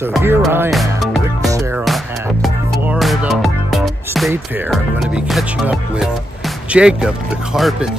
So here I am, Rick Serra at Florida State Fair. I'm going to be catching up with Jacob, the carpet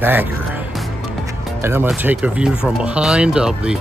bagger. And I'm going to take a view from behind of the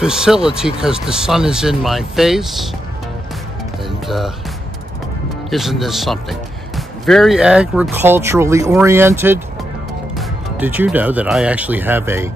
facility because the sun is in my face. And uh, isn't this something? Very agriculturally oriented. Did you know that I actually have a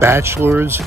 bachelor's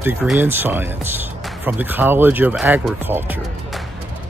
degree in science from the College of Agriculture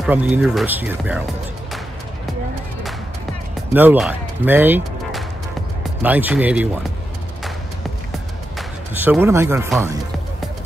from the University of Maryland? No lie, May 1981. So, what am I going to find?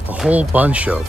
A whole bunch of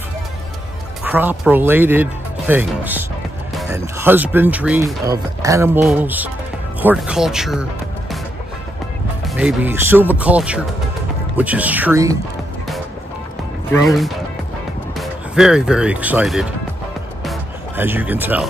crop related things and husbandry of animals, horticulture, maybe silviculture, which is tree growing. Very, very excited, as you can tell.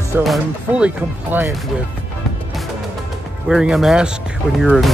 So I'm fully compliant with uh, wearing a mask when you're in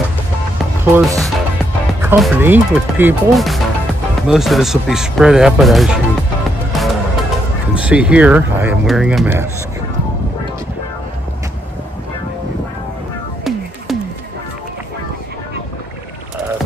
close company with people. Most of this will be spread out, but as you uh, can see here, I am wearing a mask.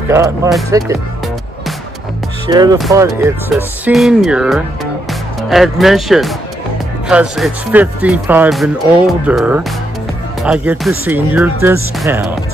Got my ticket. Share the fun. It's a senior admission because it's 55 and older. I get the senior discount.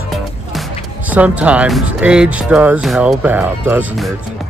Sometimes age does help out, doesn't it?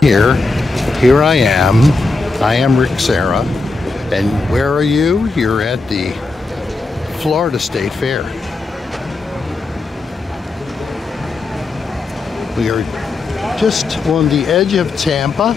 Here, here I am. I am Rick Serra. And where are you? You're at the Florida State Fair. We are just on the edge of Tampa,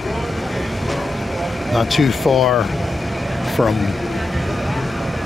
not too far from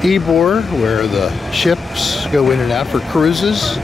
Ybor, where the ships go in and out for cruises.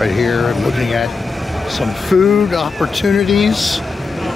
Right here, I'm looking at some food opportunities.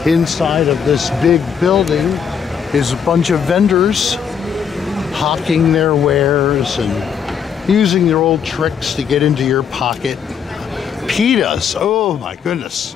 Inside of this big building is a bunch of vendors hawking their wares and using their old tricks to get into your pocket. Pitas, oh my goodness.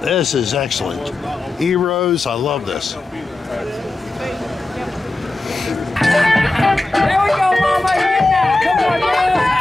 This is excellent. Gyros, I love this. There we go, Mama. Come on, girl.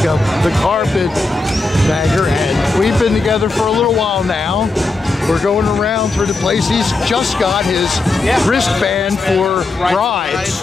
Jacob, the carpet bagger, and we've been together for a little while now. We're going around through the place. He's just got his wristband for rides.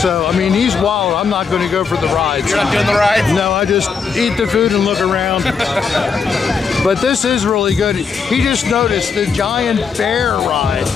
So, I mean, he's wild. I'm not going to go for the rides. You're not doing the ride? No, I just eat the food and look around. but this is really good. He just noticed the giant bear ride.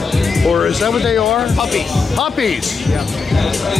Or is that what they are? Puppies. Puppies. Yeah.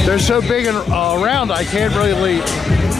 They're so big and uh, round, I can't really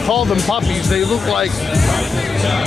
call them puppies. They look like,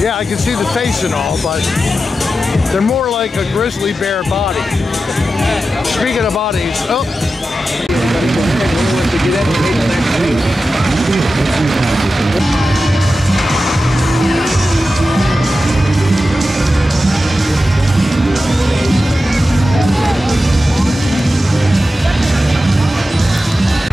yeah, I can see the face and all, but they're more like a grizzly bear body. Speaking of bodies, oh,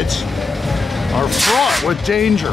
are fraught with danger.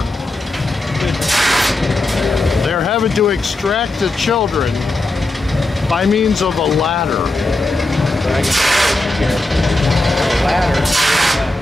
They're having to extract the children by means of a ladder. ladder,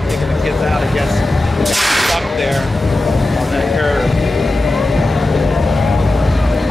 taking the kids out, I guess, stuck there on that curve.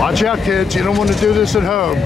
Watch out, kids. You don't want to do this at home.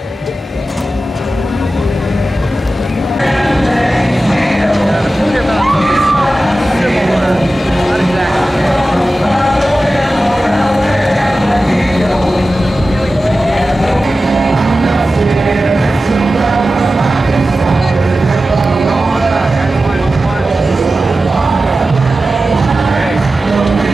Not exactly.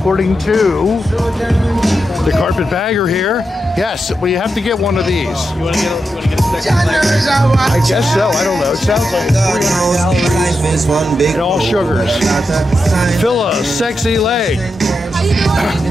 According to the carpetbagger here. Yes, we have to get one of these. You want to get a, you want to get a second leg? I guess so. I don't know. It sounds like Life is one big And all sugars. fill a sexy leg.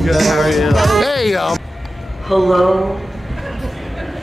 Good, how are you? Hey, um, Hello,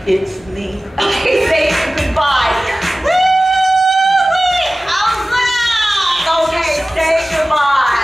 it's me. Okay, say goodbye. Woo-wee! How's that? Okay, say goodbye.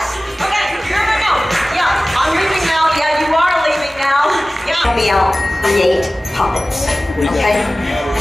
Help me out. Create puppets. Okay?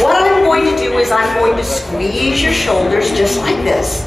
What I'm going to do is I'm going to squeeze your shoulders just like this.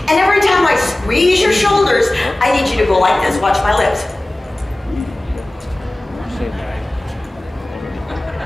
And every time I squeeze your shoulders, I need you to go like this. Watch my lips.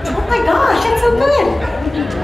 Oh my gosh, that's so good.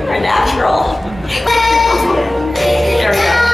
You're natural. There we go.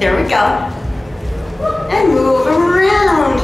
There we go. And move around.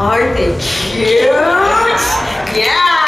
Aren't they cute? Yeah.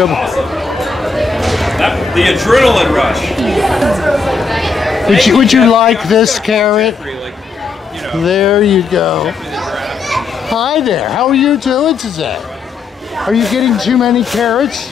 Jacob, That, the adrenaline rush. would you, would you like this carrot? Like, you know, There you go. Hi there. How are you doing today? Are you getting too many carrots?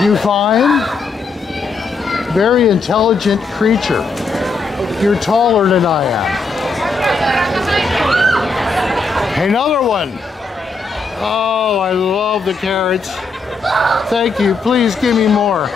You fine? Very intelligent creature. You're taller than I am. Another one. Oh, I love the carrots. Thank you. Please give me more.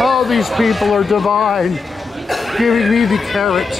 All these people are divine, giving me the carrot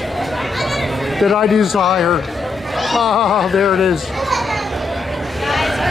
that I desire. Ah, there it is.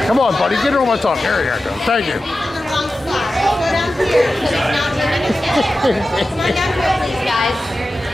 Come on, buddy. Get her on my tongue. Here you go. Thank you. Come on.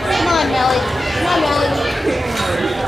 Come on, Nelly. Come on,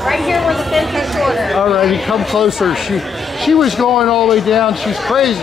Right here where the fence is shorter. All righty. Come closer. She she was going all the way down. She's crazy.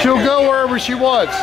She'll go wherever she wants.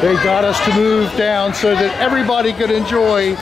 They got us to move down so that everybody could enjoy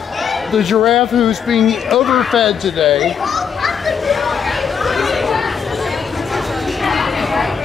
the giraffe who's being overfed today.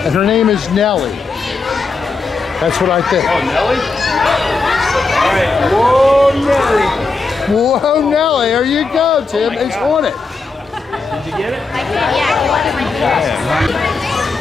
And her name is Nellie. That's what I think. Oh, Nelly? All right. Whoa, Nelly. Whoa, Nellie, there you go, Tim. Oh it's on it. Did you get it? I did, yeah.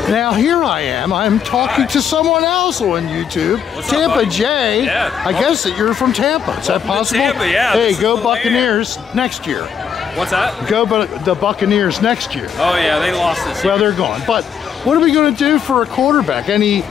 Now here I am. I'm talking to someone else on YouTube. What's Tampa buddy? J. Yeah. I oh. guess that you're from Tampa. Is that Welcome to possible? Tampa, yeah. Hey, go the land. Buccaneers next year. What's that? Go Bu- the Buccaneers next year. Oh yeah, they lost this. Well, they're gone. But what are we going to do for a quarterback? Any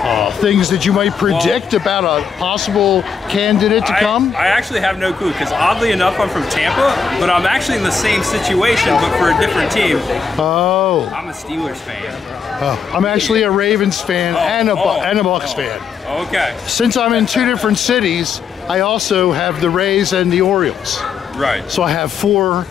uh, things that you might predict about a possible candidate to I, come? I actually have no clue because oddly enough, I'm from Tampa, but I'm actually in the same situation, but for a different team. Oh, I'm a Steelers fan. oh, I'm actually a Ravens fan and a oh, and a Bucs oh. fan. Okay, Since I'm in two different cities, I also have the Rays and the Orioles. right. So I have four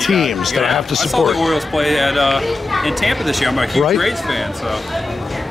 teams gotta- that I have to support. I saw the Orioles play at uh, in Tampa this year. I'm a huge Right. Rays fan, so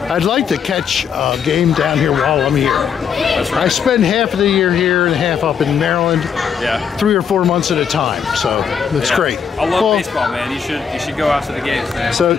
I'd like to catch a game down here while I'm here. that's I spend half of the year here and half up in Maryland, Yeah. three or four months at a time. So it's Yeah. great. I love Well, baseball, man. You should you should go out to the games, man. So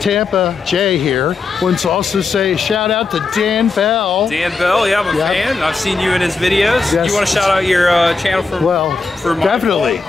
Tampa Jay here wants to also say shout out to Dan Bell. Dan Bell, yeah, I'm a Yep. fan. I've seen you in his videos. Yes. You want to shout out your uh, channel for Well, for definitely.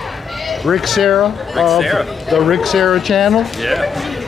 Rick Serra of Serra. the Rick Serra channel. Yeah.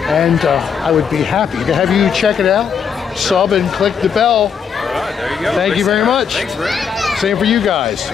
And uh, I would be happy to have you check it out, sub and click the bell. All right, there you go. Thank you very Serra. much. Thanks, Rick. Same for you guys.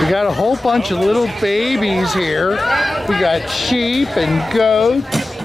We got a whole bunch of little babies here. We got sheep and goats.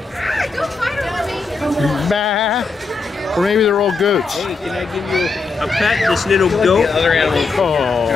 Bah. Or maybe they're all goats. Hey, can I give you a pet? This little goat? other animals. Oh,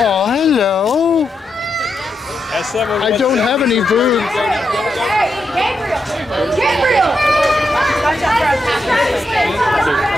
oh hello. I don't have any food. Gabriel! Gabriel!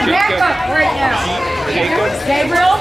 America right now. Gabriel?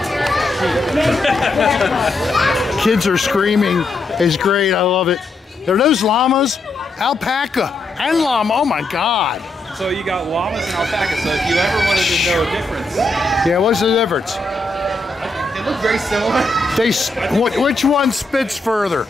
Kids are screaming. It's great. I love it. There are those llamas? Alpaca and llama. Oh my God. So you got llamas and alpacas. So if you ever wanted to know a difference, Yeah, what's the difference? They look very similar. They, which one spits further?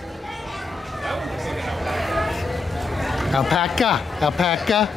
Alpaca, alpaca,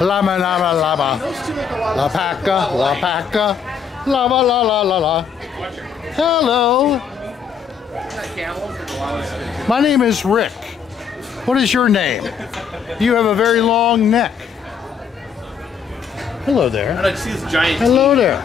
llama, llama, llama, alpaca, alpaca, llama, la, la, la, la. Hello. My name is Rick. What is your name? You have a very long neck. Hello there. I see this giant Hello there.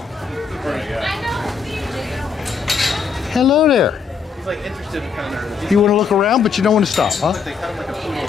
Hello there. He's like interested in kind of. You want to look around, but you don't want to stop, huh? They cut him like a poodle.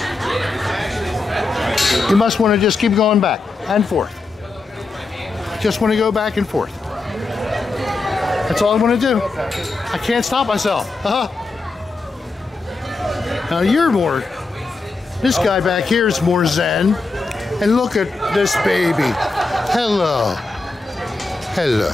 You must want to just keep going back and forth. Just want to go back and forth. That's all I want to do. I can't stop myself. Uh-huh. Now you're more. This guy back here is more zen. And look at this baby. Hello. Hello.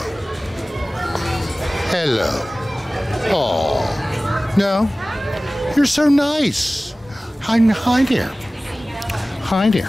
Hello. Oh. No. You're so nice. Hi, hi there. Hi there.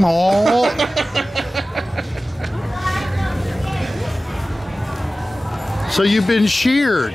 Oh. so you've been sheared.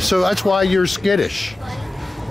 So that's why you're skittish.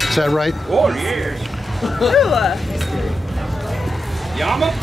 Is that right? oh years.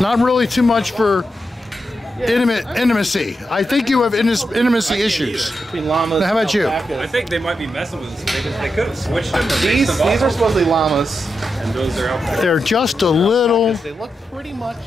Not really too much for intimate intimacy. I think you have intimacy issues. Between llamas. Now, how about you? I think they might be messing with us because they could have switched them. These mixed them these up. are supposedly llamas. and those are alpacas. They're just a little. They look pretty much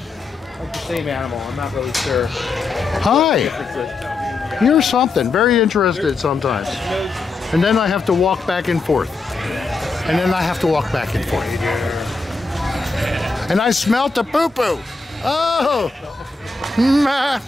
like the same animal. I'm not really sure. Hi. Differences. You're something. Very interested sometimes. And then I have to walk back and forth. And then I have to walk back and forth. And I smelt the poo poo. Oh. Meh.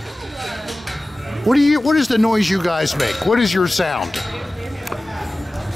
What do you what is the noise you guys make? What is your sound?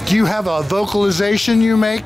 Do you have a vocalization you make?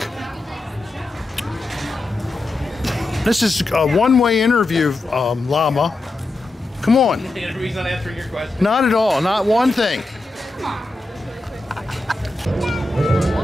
This is a one-way interview, um, Llama. Come on. Reason on answering your question? Not at all. Not one thing.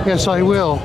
Yes, I will.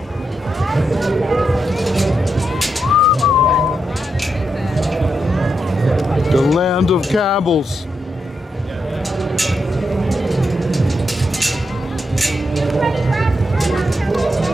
The land of camels.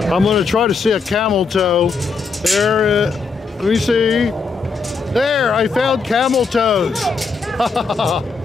I'm gonna try to see a camel toe. There, uh, let me see. There, I found camel toes.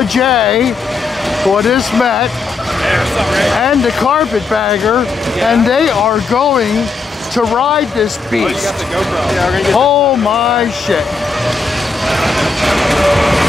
Tampa Jay, who I met, and the carpetbagger, and they are going to ride this Oh, beast. got the GoPro. Yeah, we're gonna get Oh my shit.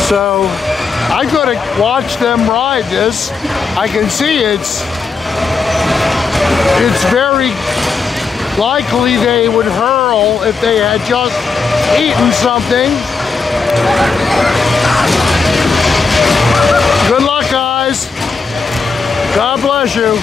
So I gotta watch them ride this. I can see it's it's very likely they would hurl if they had just eaten something. God bless you.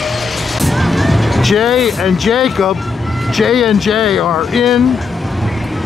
Jay and Jacob, J and J are in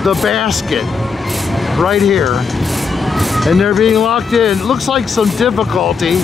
the basket right here. And they're being locked in. Looks like some difficulty.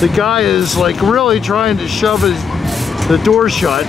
The guy is like really trying to shove his, the door shut.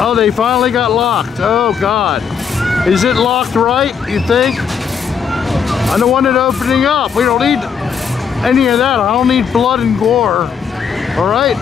Oh, they finally got locked. Oh God. Is it locked right, you think? I don't want it opening up. We don't need any of that. I don't need blood and gore. All right?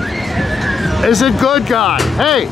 Is it good, God? Hey,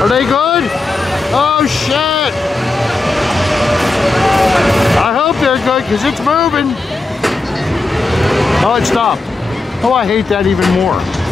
are they good? Oh shit! I hope they're good because it's moving. Oh, it stopped. Oh, I hate that even more.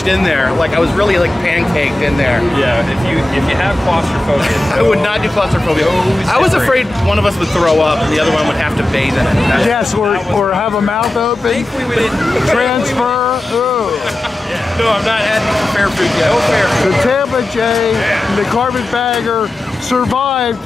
Smushed in there. Like I was really like pancaked in there. Yeah, if you if you have claustrophobia, I would not do claustrophobia. I was afraid one of us would throw up and the other one would have to bathe in it. That- Yes, or, or have a mouth open, Thankfully, we didn't. transfer. Ooh. No, I'm not adding fair food yet. No fair food. The Tampa Jay, the carpetbagger, survived.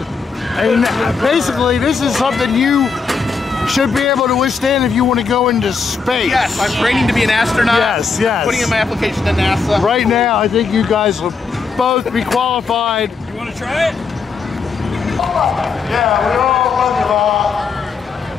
And basically, this is something you should be able to withstand if you want to go into space. Yes, I'm training to be an astronaut. Yes, yes. Putting in my application to NASA. Right now, I think you guys will both be qualified. You want to try it? Yeah, we all love you, Bob.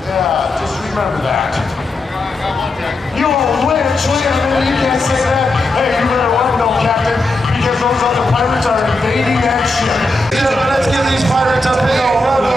Yeah, just remember that. You are rich, wait a minute, you can't say that. Hey, you better run, no, Captain, because those other pirates are invading that ship. Yeah, let's give these pirates a big old round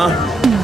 Huh?